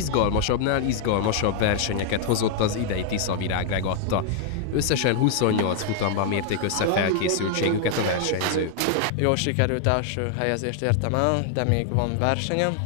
izgalmasabbnál izgalmasabb versenyeket hozott az idei Tisza virágregatta. Összesen 28 futamban mérték össze felkészültségüket a versenyzők. Jól sikerült első helyezést értem el, de még van versenyem.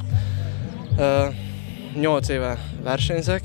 8 éve versenyzek.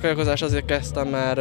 Kajakozás azért kezdtem, mert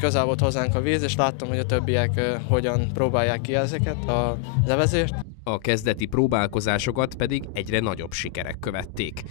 közel volt hozzánk a víz, és láttam, hogy a többiek hogyan próbálják ki ezeket a levezést. A kezdeti próbálkozásokat pedig egyre nagyobb sikerek követték.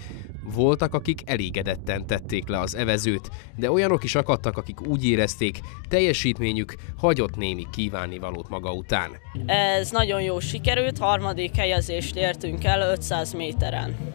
Voltak, akik elégedetten tették le az evezőt, de olyanok is akadtak, akik úgy érezték, teljesítményük hagyott némi kívánivalót maga után. Ez nagyon jó sikerült, harmadik helyezést értünk el 500 méteren.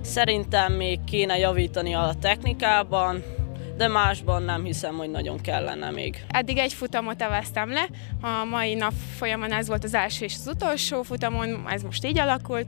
Szerintem még kéne javítani a technikában, de másban nem hiszem, hogy nagyon kellene még. Eddig egy futamot eveztem le, a mai nap folyamán ez volt az első és az utolsó futamon, ez most így alakult.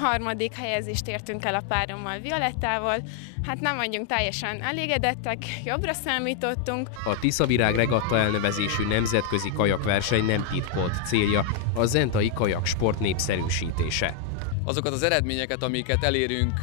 Harmadik helyezést értünk el a párommal, Violettával. Hát nem vagyunk teljesen elégedettek, jobbra számítottunk. A Tisza Virág Regatta elnevezésű nemzetközi kajakverseny nem titkolt célja, a zentai kajaksport népszerűsítése azokat az eredményeket, amiket elérünk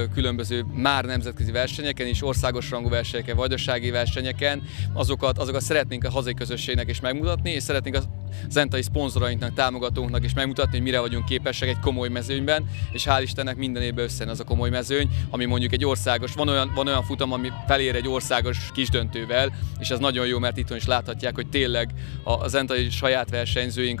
különböző már nemzetközi versenyeken és országos rangú versenyeken, vajdasági versenyeken, azokat, azokat szeretnénk a hazai közösségnek is megmutatni, és szeretnénk a zentai szponzorainknak, támogatónknak is megmutatni, hogy mire vagyunk képesek egy komoly mezőnyben, és hál' Istennek minden évben összejön az a komoly mezőny, ami mondjuk egy országos, van olyan, van olyan futam, ami felér egy országos kisdöntővel, és ez nagyon jó, mert itt is láthatják, hogy tényleg a zentai saját versenyzőink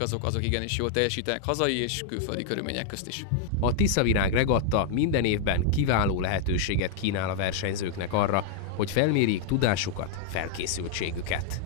azok, azok igenis jól teljesítenek hazai és külföldi körülmények közt is. A Tiszavirág regatta minden évben kiváló lehetőséget kínál a versenyzőknek arra, hogy felmérjék tudásukat, felkészültségüket.